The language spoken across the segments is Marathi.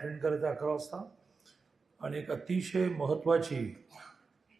अटेंड करायचं अकरा वाजता. आणि एक अतिशय महत्त्वाची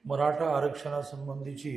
मराठा आरक्षणासंबंधीची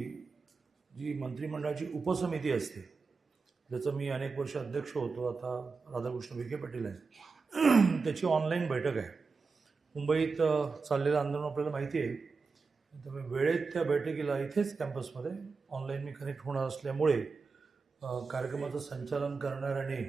जी मंत्रिमंडळाची उपसमिती असते ज्याचं मी अनेक वर्ष अध्यक्ष होतो आता राधाकृष्ण विखे पाटील आहे त्याची ऑनलाईन बैठक आहे. मुंबईत चाललेलं आंदोलन आपल्याला माहिती आहे. त्यामुळे वेळेत त्या बैठकीला इथेच कॅम्पसमध्ये ऑनलाईन मी कनेक्ट होणार असल्यामुळे कार्यक्रमाचं संचालन करणाऱ्याने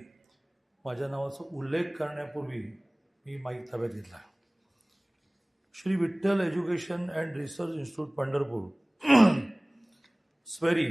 माझ्या नावाचा उल्लेख करण्यापूर्वी मी माईक ताब्यात घेतला. Shri Vitthal education and research institute Pandharpur. SVERI.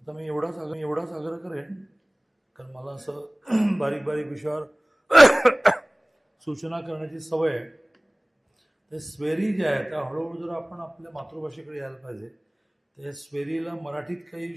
आता मी एवढाच आग्रह एवढाच आग्रह करेन कारण मला असं बारीक बारीक विषयावर सूचना करण्याची सवय आहे. ते स्वेरी जे आहे त्या हळूहळू जर आपण आपल्या मातृभाषेकडे यायला पाहिजे ते स्वेरीला मराठीत काही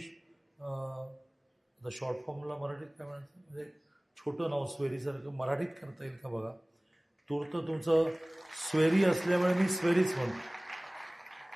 आता शॉर्ट फॉर्मला मराठीत काय म्हणायचं? म्हणजे छोटं नाव स्वेरीसारखं मराठीत करता येईल का बघा? तूर्त तुमचं स्वेरी असल्यामुळे मी स्वेरीच म्हणतो.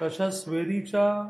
तशा स्वेरीच्या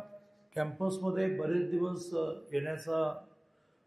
कॅम्पसमध्ये बरेच दिवस येण्याचा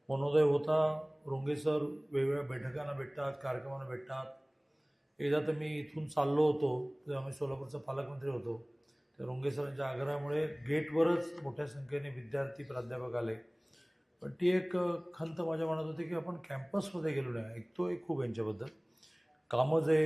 मनोदय होता. रोंगे सर वेगवेगळ्या बैठकांना भेटतात कार्यक्रमांना भेटतात. एकदा तर मी इथून चाललो होतो तेव्हा आम्ही सोलापूरचा पालकमंत्री होतो. त्या रोंगे सरांच्या आग्रहामुळे गेटवरच मोठ्या संख्येने विद्यार्थी प्राध्यापक आले. पण ती एक खंत माझ्या मनात होती की आपण कॅम्पसमध्ये गेलो नाही ऐकतोय खूप यांच्याबद्दल. कामं जे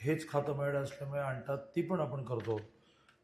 हेच खातं मिळालं असल्यामुळे आणतात ती पण आपण करतो.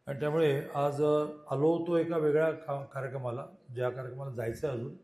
आणि त्यामुळे आज आलो होतो एका वेगळ्या का कार्यक्रमाला ज्या कार्यक्रमाला जायचं आहे अजून.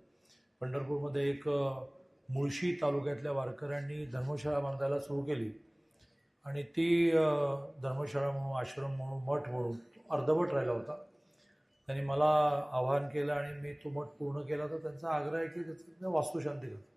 पंढरपूरमध्ये एक मुळशी तालुक्यातल्या वारकऱ्यांनी धर्मशाळा बांधायला सुरू केली. आणि ती धर्मशाळा म्हणून आश्रम म्हणून मठ म्हणून अर्धवट राहिला होता. त्यांनी मला आवाहन केलं आणि मी तो मठ पूर्ण केला तर त्यांचा आग्रह आहे की त्याचं वास्तुशांती करतो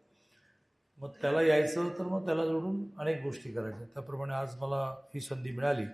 मग त्याला यायचं तर मग त्याला जोडून अनेक गोष्टी करायच्या. त्याप्रमाणे आज मला ही संधी मिळाली.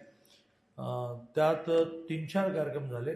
त्यात तीन चार कार्यक्रम झाले.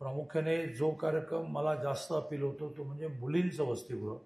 प्रामुख्याने जो कार्यक्रम मला जास्त अपील होतो तो म्हणजे मुलींचं वसतिगृह.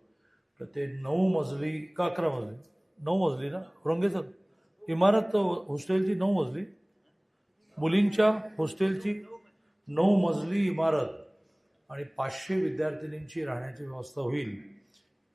तर ते नऊ मजली का अकरा मजली. नऊ मजली ना? रंगेचं इमारत हॉस्टेलची नऊ मजली. मुलींच्या हॉस्टेलची नऊ मजली इमारत आणि पाचशे विद्यार्थिनींची राहण्याची व्यवस्था होईल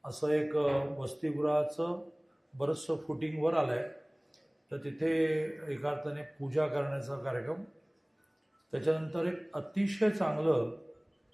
असं एक वसतिगृहाचं बरंचसं फुटिंगवर आलं आहे तर तिथे एका अर्थाने पूजा करण्याचा कार्यक्रम. त्याच्यानंतर एक अतिशय चांगलं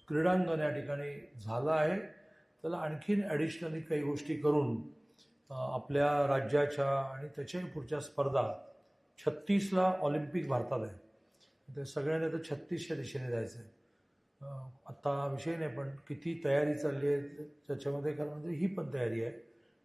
क्रीडांगण या ठिकाणी झालं आहे. त्याला आणखीन ॲडिशनली काही गोष्टी करून आपल्या राज्याच्या आणि त्याच्याही पुढच्या स्पर्धा छत्तीसला ऑलिम्पिक भारतात आहे ते सगळ्यांनी आता छत्तीसच्या दिशेने जायचं आहे आत्ता हा विषय नाही पण किती तयारी चालली आहे त्याच्यामध्ये कारण म्हणजे ही पण तयारी आहे.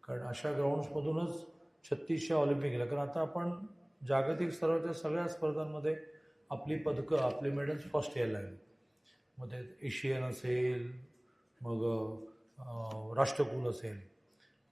कारण अशा ग्राउंड्समधूनच छत्तीसच्या ऑलिम्पिकला कारण आता आपण जागतिक स्तरावरच्या सगळ्या स्पर्धांमध्ये आपली पदकं आपले मेडल्स फर्स्ट यायला लागले. मग ते एशियन असेल मग राष्ट्रकुल असेल.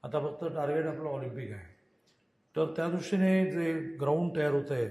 आता फक्त टार्गेट आपलं ऑलिम्पिक आहे. तर त्या दृष्टीने जे ग्राउंड तयार होतं आहे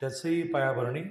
त्याचंही पायाभरणी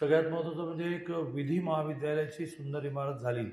सगळ्यात महत्त्वाचं म्हणजे एक विधी महाविद्यालयाची सुंदर इमारत झाली.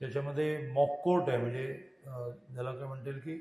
ज्याच्यामध्ये मॉक कोर्ट आहे म्हणजे ज्याला काय म्हणता येईल की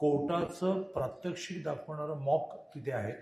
कोर्टाचं प्रात्यक्षिक दाखवणारं मॉक तिथे आहे.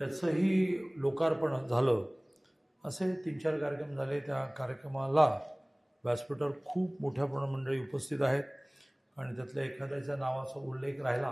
त्याचंही लोकार्पण झालं. असे तीन चार कार्यक्रम झाले. त्या कार्यक्रमाला व्यासपीठावर खूप मोठ्या प्रमाणात मंडळी उपस्थित आहेत. आणि त्यातल्या एखाद्याच्या नावाचा उल्लेख राहिला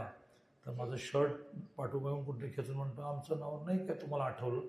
तर माझं शर्ट पाठवून कुठे खेचून म्हणतो आमचं नाव नाही काय तुम्हाला आठवलं?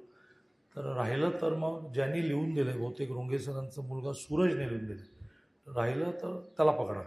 तर राहिलं तर मग ज्यांनी लिहून दिलं बहुतेक रोंगे सरांचा मुलगा सूरजने लिहून दिलं राहिलं तर त्याला पकडा.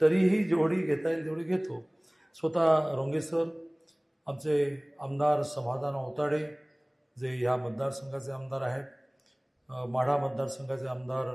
तरीही जेवढी घेता येईल तेवढी घेतो. स्वतः रोंगे सर आमचे आमदार समाधान अवताडे जे ह्या मतदारसंघाचे आमदार आहेत माढा मतदारसंघाचे आमदार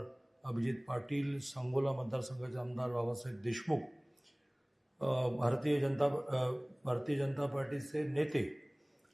अभिजित पाटील सांगोला मतदारसंघाचे आमदार बाबासाहेब देशमुख भारतीय जनता भारतीय जनता पार्टीचे नेते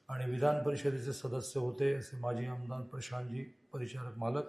आणि विधान परिषदेचे सदस्य होते असे माजी आमदार प्रशांतजी परिचारक मालक.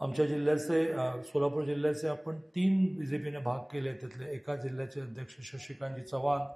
आमच्या जिल्ह्याचे सोलापूर जिल्ह्याचे आपण तीन बी जे पीने भाग केले. त्यातले एका जिल्ह्याचे अध्यक्ष शशिकांतजी चव्हाण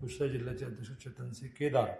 दुसऱ्या जिल्ह्याचे अध्यक्ष चेतनसिंह केदार.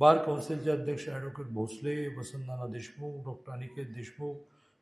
बार कौन्सिलचे अध्यक्ष ॲडव्होकेट भोसले वसंतनाना देशमुख डॉक्टर अनिकेत देशमुख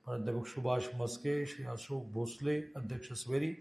प्राध्यापक सुभाष मस्के श्री अशोक भोसले अध्यक्ष स्वेरी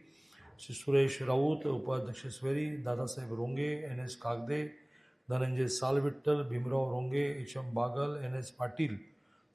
श्री सुरेश राऊत उपाध्यक्ष स्वेरी दादासाहेब रोंगे एन एस कागदे धनंजय सालविठ्ठल भीमराव रोंगे इशम बागल एन एस पाटील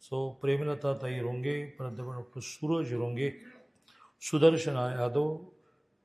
सो प्रेमलता ताई रोंगे प्राध्यापक डॉक्टर सूरज रोंगे सुदर्शन यादव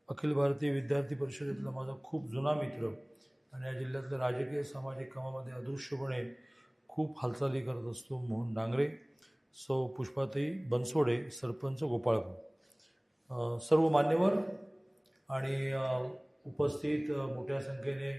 अखिल भारतीय विद्यार्थी परिषदेतला माझा खूप जुना मित्र आणि या जिल्ह्यातल्या राजकीय सामाजिक कामामध्ये अदृश्यपणे खूप हालचाली करत असतो मोहन डांगरे सो पुष्पाताई बनसोडे सरपंच गोपाळपूर सर्व मान्यवर आणि उपस्थित मोठ्या संख्येने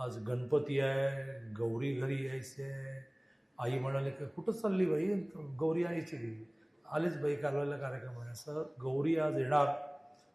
आज गणपती आहे गौरी घरी यायचे आहे. आई म्हणाले का कुठं चालली बाई? गौरी यायची घरी. आलेच बाई कालवायला कार्यक्रम आहे असं गौरी आज येणार.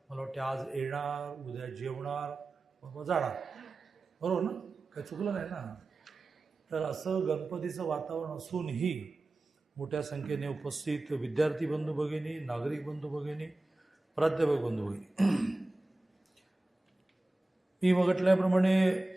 मला वाटते आज येणार उद्या जेवणार मग जाणार. बरोबर ना? काही चुकलं नाही ना? तर असं गणपतीचं वातावरण असूनही मोठ्या संख्येने उपस्थित विद्यार्थी बंधू भगिनी नागरिक बंधू भगिनी प्राध्यापक बंधू भगिनी. मी म्हटल्याप्रमाणे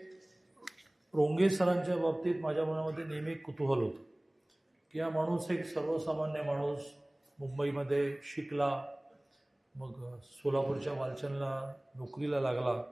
रोंगे सरांच्या बाबतीत माझ्या मनामध्ये नेहमी कुतूहल होतं. की हा माणूस एक सर्वसामान्य माणूस मुंबईमध्ये शिकला मग सोलापूरच्या वालचनला नोकरीला लागला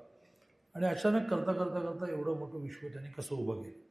आणि अचानक करता करता करता एवढं मोठं विश्व त्यांनी कसं उभं केलं?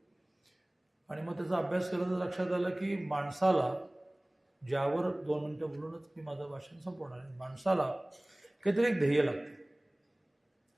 आणि मग त्याचा अभ्यास करत लक्षात आलं की माणसाला ज्यावर दोन मिनटं बोलूनच मी माझं भाषण संपवणार आहे माणसाला काहीतरी एक ध्येय लागते.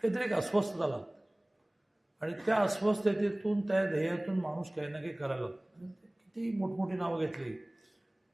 काहीतरी एक अस्वस्थता लागते. आणि त्या अस्वस्थतेतून त्या ध्येयातून माणूस काही ना काही करायला किती मोठमोठी नावं घेतली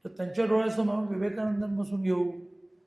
तर त्यांच्या डोळ्यासमोर विवेकानंदांपासून घेऊ.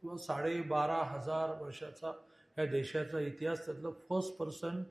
किंवा साडेबारा हजार वर्षाचा या देशाचा इतिहास त्यातलं फर्स्ट पर्सन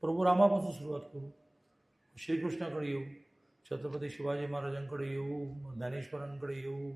प्रभू रामापासून सुरुवात करू. श्रीकृष्णाकडे येऊ. छत्रपती शिवाजी महाराजांकडे येऊ. ज्ञानेश्वरांकडे येऊ.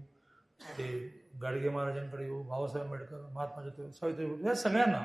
ते गाडगे महाराजांकडे येऊ. बाबासाहेब आंबेडकर महात्मा ज्योतिबा सावित्री या सगळ्यांना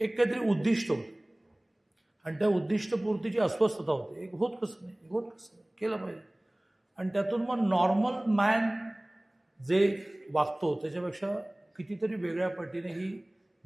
एक काहीतरी उद्दिष्ट होतं. आणि त्या उद्दिष्टपूर्तीची अस्वस्थता होते. एक होत कसं नाही एक होत कसं नाही. केलं पाहिजे. आणि त्यातून मग नॉर्मल मॅन जे वागतो त्याच्यापेक्षा कितीतरी वेगळ्या पटीने ही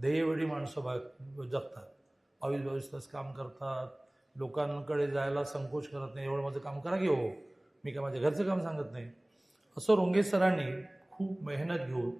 ध्येयवेळी माणसं भाग जगतात. बावीस बावीस तास काम करतात. लोकांकडे जायला संकोच करत नाही. एवढं माझं काम करा की हो मी काय माझ्या घरचं काम सांगत नाही. असं रोंगे सरांनी खूप मेहनत घेऊन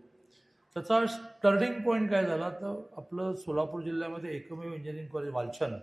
त्याचा टर्निंग पॉईंट काय झाला? तर आपलं सोलापूर जिल्ह्यामध्ये एकमेव इंजिनिअरिंग कॉलेज वालचंद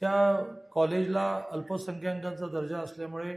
त्या कॉलेजला अल्पसंख्याकांचा दर्जा असल्यामुळे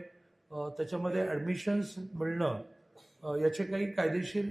त्याच्यामध्ये ॲडमिशन्स मिळणं याचे काही कायदेशीर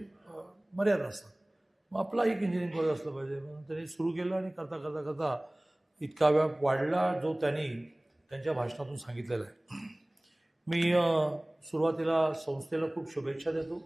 मर्यादा असतात. मग आपला एक इंजिनिअरिंग कॉलेज असलं पाहिजे. म्हणून त्यांनी सुरू केलं आणि करता करता करता इतका व्याप वाढला जो त्यांनी त्यांच्या भाषणातून सांगितलेला आहे. मी सुरुवातीला संस्थेला खूप शुभेच्छा देतो.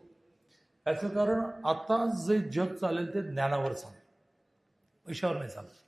याचं कारण आता जे जग चालेल ते ज्ञानावर चालेल. पैशावर नाही चालेल.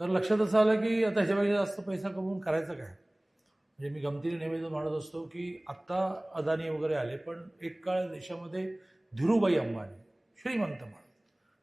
कारण लक्षात असं आलं की आता ह्याच्यापेक्षा जास्त पैसा कमवून करायचं काय? म्हणजे मी गमतीने नेहमी म्हणत असतो की आत्ता अदानी वगैरे आले पण एक काळ देशामध्ये धीरूबाई अंबानी श्रीमंत माणूस.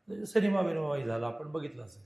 म्हणजे सिनेमा बिनेमाही झाला आपण बघितलं असेल.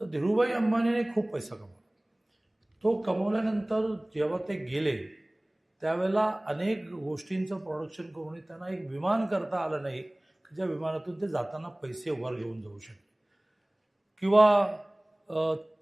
तर धीरूबाई अंबानीने खूप पैसा कमवला. तो कमवल्यानंतर जेव्हा ते गेले त्यावेळेला अनेक गोष्टींचं प्रोडक्शन करून त्यांना एक विमान करता आलं नाही की ज्या विमानातून ते जाताना पैसे वर घेऊन जाऊ शकले. किंवा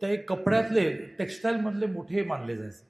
ते कपड्यातले टेक्स्टाईलमधले मोठे मानले जायचे.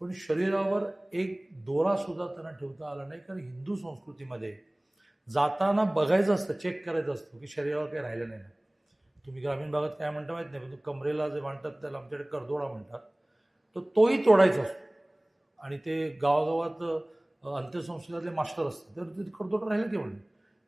पण शरीरावर एक दोरासुद्धा त्यांना ठेवता आला नाही कारण हिंदू संस्कृतीमध्ये जाताना बघायचं असतं चेक करायचं असतं की शरीरावर काही राहिलं नाही. ना तुम्ही ग्रामीण भागात काय म्हणता माहीत नाही पण तो कमरेला जे म्हणतात त्याला आमच्याकडे करदोडा म्हणतात. तर तोही तोडायचा असतो. आणि ते गावागावात अंत्यसंस्कृतातले अंत्यसंस्कारातले मास्टर असतात तर ते करदोडा राहिलं की म्हणून.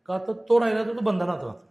का तर तो राहिला तर तो बंधनात राहतो.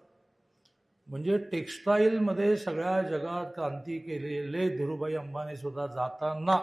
म्हणजे टेक्स्टाईलमध्ये सगळ्या जगात क्रांती केलेले धीरूभाई अंबानी सुद्धा जाताना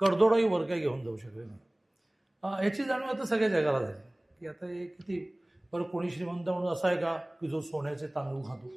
कडदोडाही वर काही घेऊन जाऊ शकले नाही. याची जाणीव आता सगळ्या जगाला झाली. की आता हे किती? बरं कोणी श्रीमंत म्हणून असा आहे का? की जो सोन्याचे तांदूळ खातो.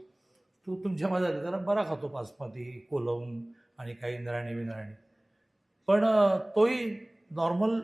तो तुमच्या माझ्या जरा बरा खातो बासमती कोलम आणि काही इंद्रायणी विंद्रायणी पण तोही नॉर्मल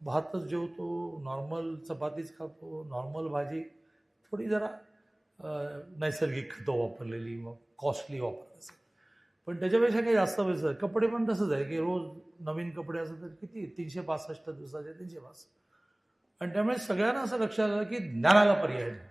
भातच जेवतो नॉर्मल चपातीच खातो नॉर्मल भाजी. थोडी जरा नैसर्गिक खतं वापरलेली मग कॉस्टली वापरत असेल. पण त्याच्यापेक्षा काही जास्त पैसा कपडे पण तसंच आहे की रोज नवीन कपडे असं तर किती? तीनशे पासष्ट दिवसाचे तीनशे पासष्ट आणि त्यामुळे सगळ्यांना असं लक्षात आलं की ज्ञानाला पर्याय नाही.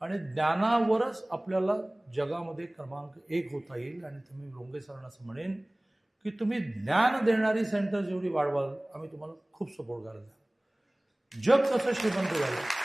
आणि ज्ञानावरच आपल्याला जगामध्ये क्रमांक एक होता येईल आणि तुम्ही लोंगे सरांना असं म्हणेन की तुम्ही ज्ञान देणारी सेंटर जेवढी वाढवाल आम्ही तुम्हाला खूप सपोर्ट करायला जग कसं श्रीमंत झालं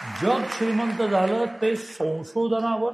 जग श्रीमंत झालं ते संशोधनावर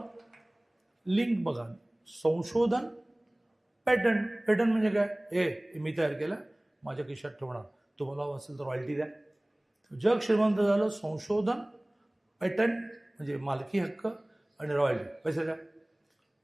लिंक बघा. संशोधन पॅटर्न पॅटर्न म्हणजे काय? हे मी तयार केलं. माझ्या खिशात ठेवणार. तुम्हाला असेल तर रॉयल्टी द्या. जग श्रीमंत झालं संशोधन पॅटर्न म्हणजे मालकी हक्क आणि रॉयल्टी पैसे द्या.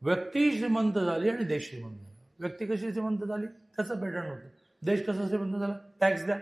व्यक्ती श्रीमंत झाली आणि देश श्रीमंत झाला. व्यक्ती कशी श्रीमंत झाली? त्याचं पॅटर्न होतं. देश कसा श्रीमंत झाला? टॅक्स द्या.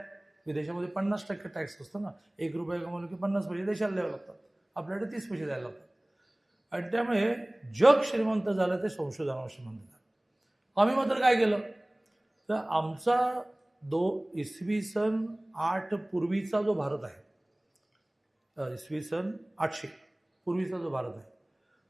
विदेशामध्ये पन्नास टक्के टॅक्स असतो ना. एक रुपये कमवलं की पन्नास पैसे देशाला द्यावे लागतात. आपल्याकडे तीस पैसे द्यायला लागतात. आणि त्यामुळे जग श्रीमंत झालं ते संशोधनावर श्रीमंत झालं आम्ही मात्र काय केलं? तर आमचा दो इसवी सन आठ पूर्वीचा जो भारत आहे इसवी सन आठशे पूर्वीचा जो भारत आहे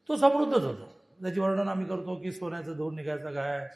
तो समृद्धच होता. त्याची वर्णन आम्ही करतो की सोन्याचं धूर निघायचं काय?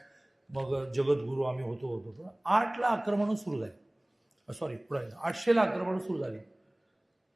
मग जगद्गुरू आम्ही होतो होतो पण आठला आक्रमणं सुरू झाली. सॉरी पुढे आठशेला आक्रमणं सुरू झाली.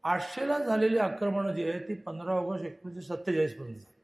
आठशेला झालेली आक्रमणं जी आहे ती पंधरा ऑगस्ट एकोणीसशे सत्तेचाळीसपर्यंत झाली.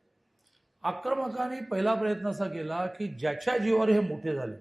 आक्रमकांनी पहिला प्रयत्न असा केला की ज्याच्या जीवावर हे मोठे झाले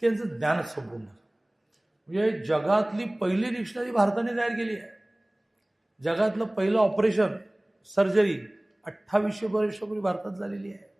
त्यांचं ज्ञानच संपूर्ण म्हणजे जगातली पहिली डिक्शनरी भारताने तयार केली आहे. जगातलं पहिलं ऑपरेशन सर्जरी अठ्ठावीसशे वर्षापूर्वी भारतात झालेली आहे.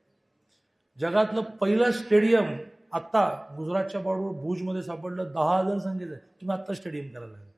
जगातलं पहिलं स्टेडियम आत्ता गुजरातच्या बॉर्डरवर भुजमध्ये सापडलं दहा हजार संख्येचं आहे. तुम्ही आत्ता स्टेडियम करायला लागले.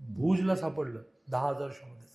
भुजला सापडलं दहा हजार शोमध्येच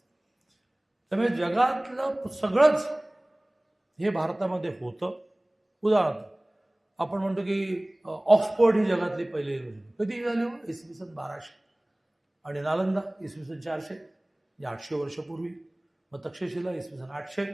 त्यामुळे जगातलं सगळंच हे भारतामध्ये होतं. उदाहरणार्थ आपण म्हणतो की ऑक्सफर्ड ऑक्सफोर्ड ही जगातली पहिली युनिव्हर्सिटी कधी झाली हो? इसवी सन बाराशे. आणि नालंदा इसवी सन चारशे. म्हणजे आठशे वर्षापूर्वी. मग तक्षशिला इसवी सन आठशे.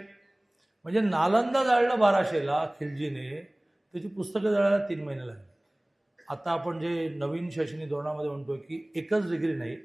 म्हणजे नालंदा जाळलं बाराशेला खिलजीने. त्याची पुस्तकं जळायला तीन महिने लागले. आता आपण जे नवीन शैक्षणिक धोरणामध्ये म्हणतो की एकच डिग्री नाही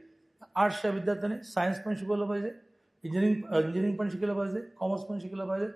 आर्ट्सच्या विद्यार्थ्याने सायन्स पण शिकवलं पाहिजे इंजिनिअरिंग इंजिनिअरिंग पण शिकलं पाहिजे कॉमर्स पण शिकलं पाहिजे.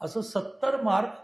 असं सत्तर मार्क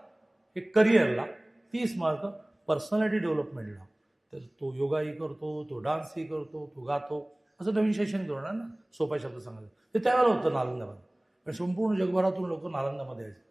हे करिअरला तीस मार्क पर्सनॅलिटी डेव्हलपमेंटला तर तो योगाही करतो तो डान्सही करतो तो गातो. असं नवीन शैक्षणिक धोरण आहे ना? सोपा शब्द सांगायचं ते त्यावेळेला होतं नालंदामध्ये. पण संपूर्ण जगभरातून लोक नालंदामध्ये यायचे.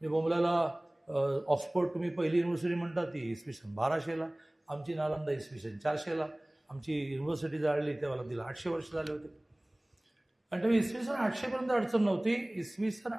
मी बोंबल्याला ऑक्सफोर्ड तुम्ही पहिली युनिव्हर्सिटी म्हणता ती इसवी सन बाराशेला. आमची नालंदा इसवी सन चारशेला. आमची युनिव्हर्सिटी जाळली तेव्हा तिला आठशे वर्ष झाले होते. आणि तेव्हा इसवी सन आठशेपर्यंत अडचण नव्हती. इसवी सन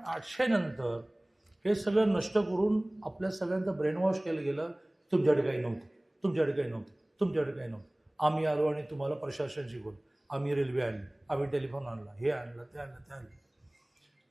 हे सगळं नष्ट करून आपल्या सगळ्यांचं ब्रेनवॉश केलं गेलं. तुमच्याकडे काही नव्हतं. तुमच्याकडे काही नव्हतं. तुमच्याकडे काही नव्हतं. आम्ही आलो आणि तुम्हाला प्रशासन शिकवलं. आम्ही रेल्वे आणली. आम्ही टेलिफोन आणला. हे आणलं ते आणलं ते आणलं.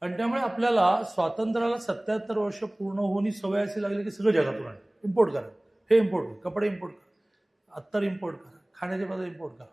आणि त्यामुळे आपल्याला स्वातंत्र्याला सत्याहत्तर वर्ष पूर्ण होऊन ही सवय अशी लागली की सगळं जगातून आणा. इम्पोर्ट करा. हे इम्पोर्ट करा. कपडे इम्पोर्ट करा. अत्तर इम्पोर्ट करा. खाण्याचे पदार्थ इम्पोर्ट करा.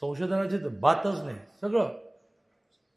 संशोधनाची तर बातच नाही. सगळं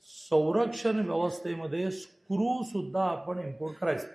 संरक्षण व्यवस्थेमध्ये स्क्रूसुद्धा आपण इम्पोर्ट करायचं.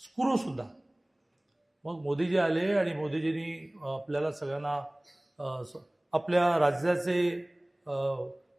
स्क्रूसुद्धा मग मोदीजी आले आणि मोदीजींनी आपल्याला सगळ्यांना आपल्या राज्याचे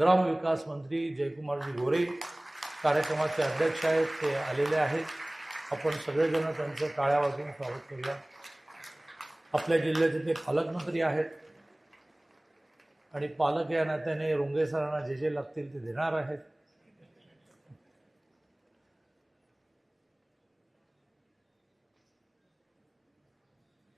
ग्रामविकास मंत्री जयकुमारजी गोरे कार्यक्रमाचे अध्यक्ष आहेत ते आलेले आहेत. आपण सगळेजण त्यांचं टाळ्या वाजून स्वागत करूया. आपल्या जिल्ह्याचे ते पालकमंत्री आहेत. आणि पालक या नात्याने रुंगे सरांना जे जे लागतील ते देणार आहेत.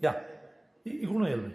या. इकडून येईल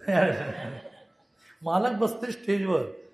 मालक बसते स्टेजवर.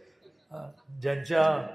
ज्यांच्या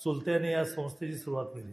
चुलत्याने या संस्थेची सुरुवात केली.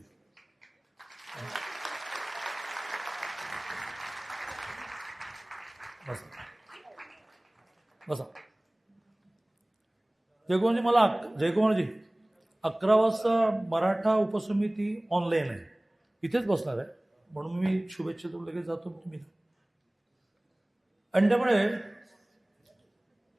बसा. बसा. जयकुमारजी मला अक- जयकुमारजी अकरा वाजता मराठा उपसमिती ऑनलाईन आहे. इथेच बसणार आहे. म्हणून मी शुभेच्छा लगेच जातो तुम्ही. आणि त्यामुळे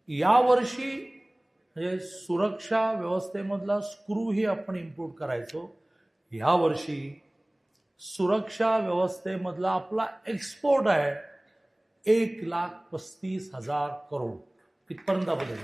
यावर्षी म्हणजे सुरक्षा व्यवस्थेमधला स्क्रू ही आपण इम्पोर्ट करायचो. ह्या वर्षी सुरक्षा व्यवस्थेमधला आपला एक्सपोर्ट आहे एक लाख पस्तीस हजार करोड. इथपर्यंत आपण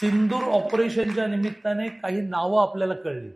सिंदूर ऑपरेशनच्या निमित्ताने काही नावं आपल्याला कळली.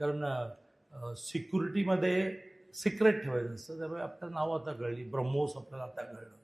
कारण सिक्युरिटीमध्ये सिक्रेट ठेवायचं असतं. त्यामुळे आपल्याला नावं आता कळली. ब्रह्मोस आपल्याला आता कळलं.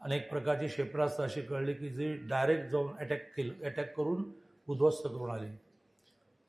अनेक प्रकारची क्षेपणास्त्र अशी कळली की जी डायरेक्ट जाऊन अटॅक केलं अटॅक करून उद्ध्वस्त करून आली.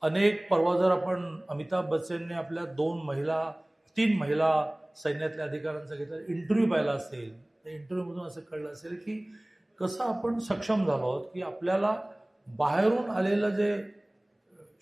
अनेक परवा जर आपण अमिताभ बच्चनने आपल्या दोन महिला तीन महिला सैन्यातल्या अधिकाऱ्यांचा घेतला इंटरव्ह्यू पाहिला असेल त्या इंटरव्ह्यूमधून असं कळलं असेल की कसं आपण सक्षम झालो आहोत की आपल्याला बाहेरून आलेलं जे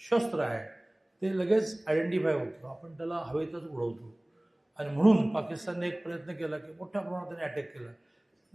शस्त्र आहे ते लगेच आयडेंटिफाय होतं. आपण त्याला हवेतच उडवतो. आणि म्हणून पाकिस्तानने एक प्रयत्न केला की मोठ्या प्रमाणात त्याने अटॅक केला.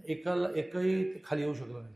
एकाला एकही ते खाली येऊ शकलं नाही.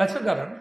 याचं कारण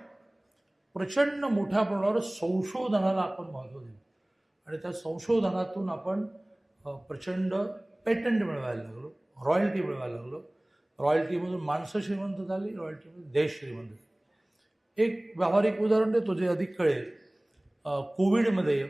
प्रचंड मोठ्या प्रमाणावर संशोधनाला आपण महत्त्व दिलं. आणि त्या संशोधनातून आपण प्रचंड पेटंट मिळवायला लागलो रॉयल्टी मिळवायला लागलो. रॉयल्टीमधून माणसं श्रीमंत झाली रॉयल्टीमधून देश श्रीमंत झाले. एक व्यावहारिक उदाहरण देतो जे अधिक कळेल. कोविडमध्ये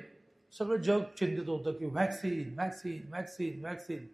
सगळं जग चिंतित होतं की व्हॅक्सिन व्हॅक्सिन व्हॅक्सिन व्हॅक्सिन.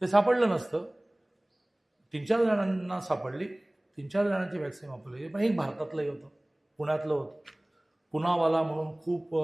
ते सापडलं नसतं. तीन चार जणांना सापडली. तीन चार जणांची वॅक्सिन वापरली. पण एक भारतातलंही होतं. पुण्यातलं होतं. पुनावाला म्हणून खूप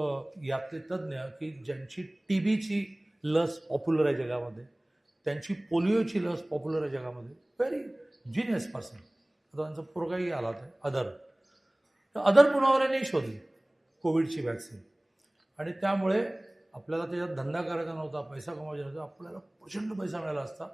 यातले तज्ज्ञ की ज्यांची टी बीची लस पॉप्युलर आहे जगामध्ये त्यांची पोलिओची लस पॉप्युलर आहे जगामध्ये. व्हेरी जिनियस पर्सन आता त्यांचा पोरगाही आला होता अदर. तर अदर पुनावाल्याने शोधली कोविडची वॅक्सिन आणि त्यामुळे आपल्याला त्याच्यात धंदा करायचा नव्हता पैसा कमवायचा नव्हता आपल्याला प्रचंड पैसा मिळाला असता.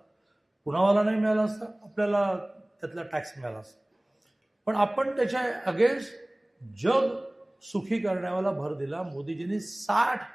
पुनावाला नाही मिळाला असता आपल्याला त्यातला टॅक्स मिळाला असता. पण आपण त्याच्या अगेन्स्ट जग सुखी करण्याला भर दिला मोदीजींनी साठ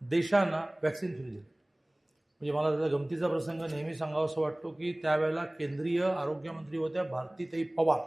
देशांना व्हॅक्सिन फ्री दिली. म्हणजे मला त्याचा गमतीचा प्रसंग नेहमी सांगावा असं वाटतो की त्यावेळेला केंद्रीय आरोग्यमंत्री होत्या भारतीताई पवार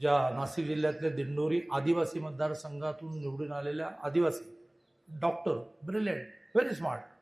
ज्या नाशिक जिल्ह्यातल्या दिंडोरी आदिवासी मतदारसंघातून निवडून आलेल्या आदिवासी डॉक्टर ब्रिलियंट व्हेरी स्मार्ट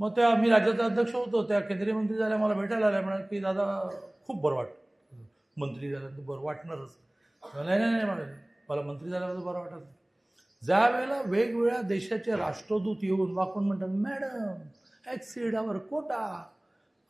मग त्या मी राज्याचा अध्यक्ष होतो त्या केंद्रीय मंत्री झाल्या मला भेटायला आल्या म्हणा की दादा खूप बरं वाटतं मंत्री झाल्यानंतर बरं वाटणारच. नाही नाही नाही म्हणाले. मला मंत्री झाल्यानंतर बरं वाटत ज्या वेळेला वेगवेगळ्या देशाचे राष्ट्रदूत येऊन वाकून म्हणतात मॅडम ॲक्सिडावर कोटा.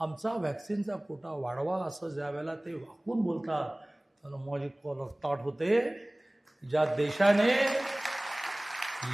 आमचा व्हॅक्सिनचा कोटा वाढवा असं ज्या वेळेला ते वाकून बोलतात त्याला माझी कॉलर ताट होते. ज्या देशाने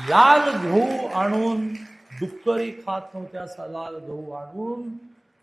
लाल घेऊ आणून डुक्करी खात नव्हत्या सलाल गहू आणून.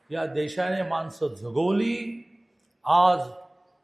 या देशाने माणसं जगवली. आज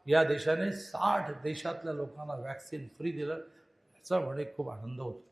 या देशाने साठ देशातल्या लोकांना वॅक्सिन फ्री दिलं. याचा म्हणे खूप आनंद होतो.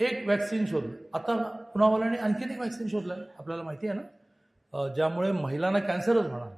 एक वॅक्सिन शोधलं. आता कुणावाल्याने आणखीन एक वॅक्सिन शोधलं आहे आपल्याला माहिती आहे ना? ज्यामुळे महिलांना कॅन्सरच होणार.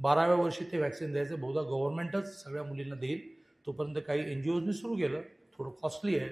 बाराव्या वर्षी ते वॅक्सिन द्यायचं. बहुधा गव्हर्नमेंटच सगळ्या मुलींना देईल. तोपर्यंत काही एन जी ओजनी सुरू केलं. थोडं कॉस्टली आहे.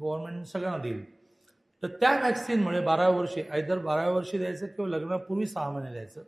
गव्हर्नमेंट सगळ्यांना देईल. तर त्या व्हॅक्सिनमुळे बाराव्या वर्षी आयदर बाराव्या वर्षी द्यायचं किंवा लग्नापूर्वी सहा महिने द्यायचं.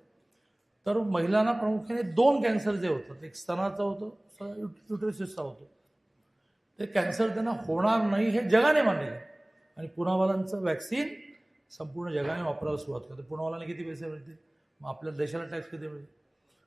तर महिलांना प्रामुख्याने दोन कॅन्सर जे होतात एक स्तनाचा होतं युट्रेसिसचा होतो. ते कॅन्सर त्यांना होणार नाही हे जगाने मानले आहे. आणि पुनावालांचं व्हॅक्सिन संपूर्ण जगाने वापरायला सुरुवात करते पुनावालाने किती पैसे मिळते मग आपल्या देशाला टॅक्स किती मिळते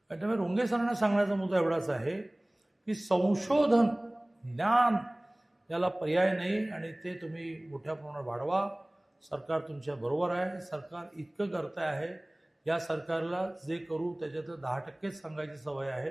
आणि त्यामुळे रोंगे सरांना सांगण्याचा मुद्दा एवढाच आहे की संशोधन ज्ञान याला पर्याय नाही आणि ते तुम्ही मोठ्या प्रमाणात वाढवा. सरकार तुमच्या बरोबर आहे. सरकार इतकं करतं आहे. या सरकारला जे करू त्याच्यात दहा टक्केच सांगायची सवय आहे.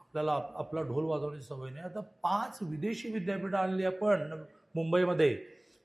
आपल्याला आप- आपला ढोल वाजवण्याची सवय नाही. आता पाच विदेशी विद्यापीठं आणली आपण मुंबईमध्ये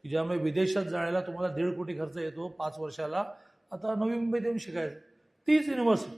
की ज्यामुळे विदेशात जायला तुम्हाला दीड कोटी खर्च येतो पाच वर्षाला. आता नवी मुंबईत येऊन शिकायचं. तीच युनिव्हर्सिटी.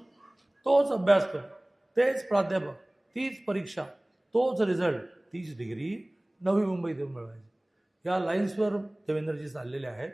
तोच अभ्यासक्रम. तेच प्राध्यापक. तीच परीक्षा. तोच रिझल्ट. तीच डिग्री. नवी मुंबई येऊन मिळवायची. या लाईन्सवर देवेंद्रजी चाललेले आहेत.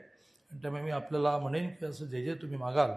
आणि त्यामुळे मी आपल्याला म्हणेन की असं जे जे तुम्ही मागाल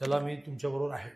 त्याला मी तुमच्याबरोबर आहे.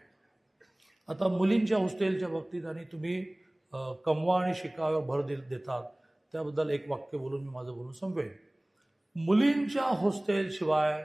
आता मुलींच्या हॉस्टेलच्या बाबतीत आणि तुम्ही कमवा आणि शिकाव्यावर भर दे देतात त्याबद्दल एक वाक्य बोलून मी माझं बोलून संपवेन मुलींच्या हॉस्टेलशिवाय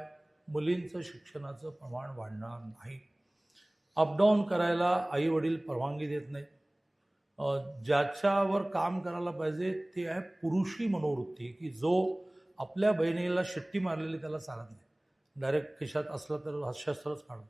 मुलींचं शिक्षणाचं प्रमाण वाढणार नाही. अपडाऊन करायला आई वडील परवानगी देत नाहीत. ज्याच्यावर काम करायला पाहिजे ते आहे पुरुषी मनोवृत्ती की जो आपल्या बहिणीला शिट्टी मारलेली त्याला चालत नाही. डायरेक्ट खिशात असलं तर हस्यास्त्रच काढतो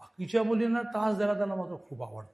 बाकीच्या मुलींना त्रास द्यायला त्याला मात्र खूप आवडतं.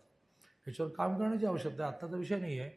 ह्याच्यावर काम करण्याची आवश्यकता आहे. आत्ताचा विषय नाही आहे.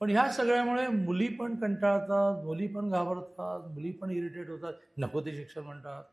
पण ह्या सगळ्यामुळे मुली पण कंटाळतात मुली पण घाबरतात मुली पण इरिटेट होतात. नको ते शिक्षण म्हणतात.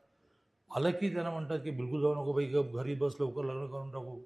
पालकही त्यांना म्हणतात की बिलकुल जाऊ नको बाई गप घरी बस लवकर लग्न करून टाकू.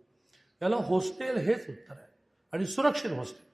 याला हॉस्टेल हेच उत्तर आहे. आणि सुरक्षित हॉस्टेल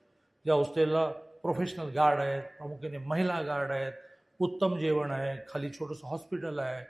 ज्या हॉस्टेलला प्रोफेशनल गार्ड आहेत प्रामुख्याने महिला गार्ड आहेत उत्तम जेवण आहे खाली छोटंसं हॉस्पिटल आहे.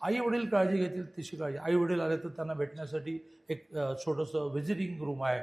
आई वडील काळजी घेतील तशी काळजी. आई वडील आले तर त्यांना भेटण्यासाठी एक छोटंसं व्हिजिटिंग रूम आहे.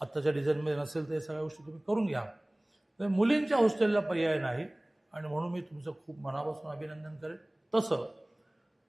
आत्ताच्या डिझाईनमध्ये नसेल तर या सगळ्या गोष्टी तुम्ही करून घ्या. तर मुलींच्या हॉस्टेलला पर्याय नाही आणि म्हणून मी तुमचं खूप मनापासून अभिनंदन करेन. तसं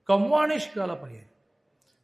कमवा आणि शिकायला पर्याय.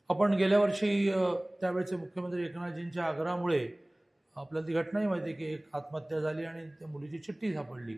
आपण गेल्या वर्षी त्यावेळेचे मुख्यमंत्री एकनाथजींच्या आग्रहामुळे आपल्याला ती घटनाही माहिती आहे की एक आत्महत्या झाली आणि त्या मुलीची चिठ्ठी सापडली.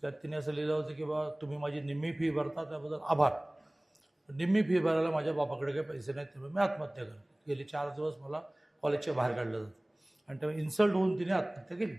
त्यात तिने असं लिहिलं होतं की बा तुम्ही माझी निम्मी फी भरता त्याबद्दल आभार. निम्मी फी भरायला माझ्या बापाकडे काही पैसे नाहीत त्यामुळे मी आत्महत्या करतो. गेले चार दिवस मला कॉलेजच्या बाहेर काढलं जातं. आणि त्यामुळे इन्सल्ट होऊन तिने आत्महत्या केली.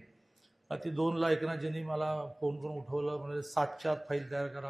आता ती दोनला एकनाथजींनी मला फोन करून उठवलं म्हणजे सातच्या आत फाईल तयार करा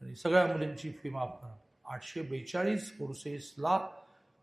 आणि सगळ्या मुलींची फी माफ करा. आठशे बेचाळीस कोर्सेसला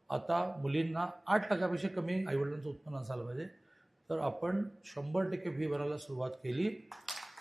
आता मुलींना आठ लाखापेक्षा कमी आईवडिलांचं उत्पन्न असायला पाहिजे. तर आपण शंभर टक्के फी भरायला सुरुवात केली.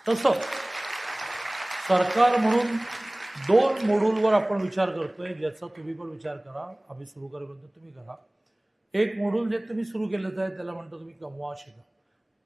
तसं सरकार म्हणून दोन मोडूलवर आपण विचार करतोय ज्याचा तुम्ही पण विचार करा. आम्ही सुरू करेपर्यंत तुम्ही करा. एक मोडूल जे तुम्ही सुरू केलं आहे त्याला म्हणतो तुम्ही कमवा शिका.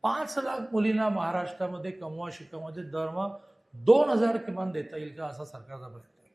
पाच लाख मुलींना महाराष्ट्रामध्ये कमवा शिकामध्ये म्हणजे दरमहा दोन हजार किमान देता येईल का असा सरकारचा प्रयत्न आहे.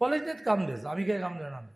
कॉलेजनेच काम द्यायचं आम्ही काही काम देणार नाही.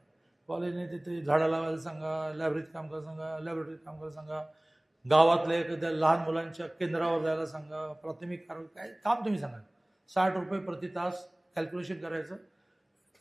कॉलेजने तिथे झाडं लावायला सांगा लायब्ररीत काम करायला सांगा लॅबोरेटरीत काम करायला सांगा. गावातल्या एखाद्या लहान मुलांच्या केंद्रावर जायला सांगा प्राथमिक कारण काय काम तुम्ही सांगा साठ रुपये प्रति तास कॅल्क्युलेशन करायचं.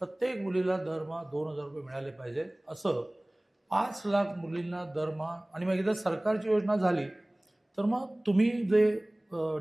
प्रत्येक मुलीला दरमहा दोन हजार रुपये मिळाले पाहिजे. असं पाच लाख मुलींना दरमहा आणि मग एकदा सरकारची योजना झाली तर मग तुम्ही जे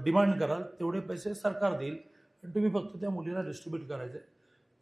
डिमांड कराल तेवढे पैसे सरकार देईल. आणि तुम्ही फक्त त्या मुलीला डिस्ट्रीब्यूट करायचे.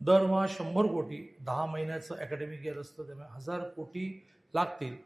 दरमहा शंभर कोटी दहा महिन्याचं अकॅडमिक इयर असतं त्यामुळे हजार कोटी लागतील.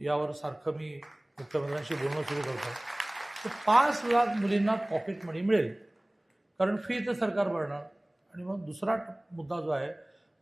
यावर सारखं मी मुख्यमंत्र्यांशी बोलणं सुरू करतो. तर पाच लाख मुलींना पॉकेट मनी मिळेल. कारण फी तर सरकार भरणार. आणि मग दुसरा मुद्दा जो आहे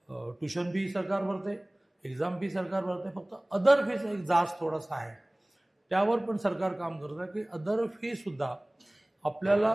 ट्युशन फी सरकार भरते एक्झाम फी सरकार भरते. फक्त अदर फीचा एक जास्त थोडासा आहे. त्यावर पण सरकार काम करतं की अदर फीसुद्धा आपल्याला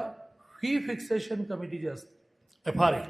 फी फिक्सेशन कमिटी जी असते एफ आर ए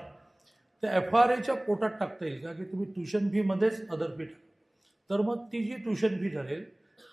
त्या एफ आर एच्या पोटात टाकता येईल का? की तुम्ही ट्युशन फीमध्येच अदर फी टाका तर मग ती जी ट्युशन फी ठरेल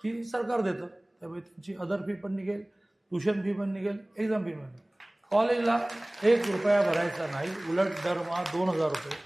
ती सरकार देतं. त्यामुळे तुमची अदर फी पण निघेल ट्युशन फी पण निघेल एक्झाम फी पण निघेल. कॉलेजला एक रुपया भरायचा नाही उलट दरमहा दोन हजार रुपये.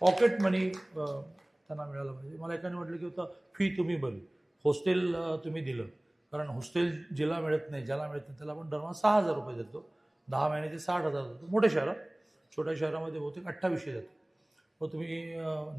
पॉकेट मनी त्यांना मिळालं पाहिजे. मला एकाने म्हटलं की होतं फी तुम्ही भरली हॉस्टेल तुम्ही दिलं. कारण हॉस्टेल जिला मिळत नाही ज्याला मिळत नाही त्याला आपण दरमहा सहा हजार रुपये देतो. दहा महिन्याचे साठ हजार देतो. मोठ्या शहरात. छोट्या शहरामध्ये बहुतेक अठ्ठावीसशे देतो. मग तुम्ही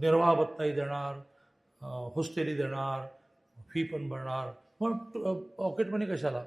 निर्वाह भत्ताही देणार हॉस्टेलही देणार फी पण भरणार. मग पॉकेट मनी कशाला?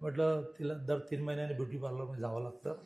म्हटलं तिला दर तीन महिन्याने ब्युटी पार्लरमध्ये जावं लागतं.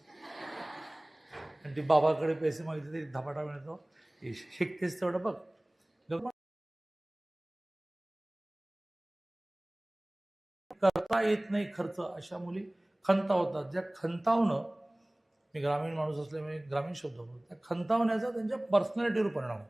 आणि ती बाबाकडे पैसे मागितले तरी धपाटा मिळतो. शिकतेच शिकतेस तेवढं बघ. करता येत नाही खर्च. अशा मुली खंतावतात ज्या खंतावणं मी ग्रामीण माणूस असल्यामुळे ग्रामीण शब्द बोलतो. त्या खंतावण्याचा त्यांच्या पर्सनॅलिटीवर परिणाम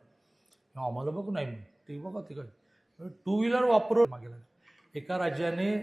आम्हाला बघू नाही मी ते बघा तिकडे. टू व्हीलर वापरून मागे लागले. एका राज्याने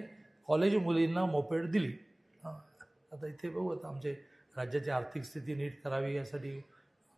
कॉलेज मुलींना मोपेड दिली. आता इथे बघू आता आमचे राज्याची आर्थिक स्थिती नीट करावी यासाठी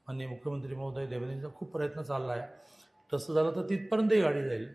माननीय मुख्यमंत्री महोदय देवेंद्रजींचा खूप प्रयत्न चालला आहे. तसं झालं तर तिथपर्यंतही गाडी जाईल.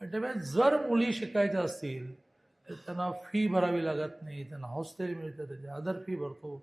आणि त्यामुळे जर मुली शिकायच्या असतील तर त्यांना फी भरावी लागत नाही त्यांना हॉस्टेल मिळतं त्याची अदर फी भरतो.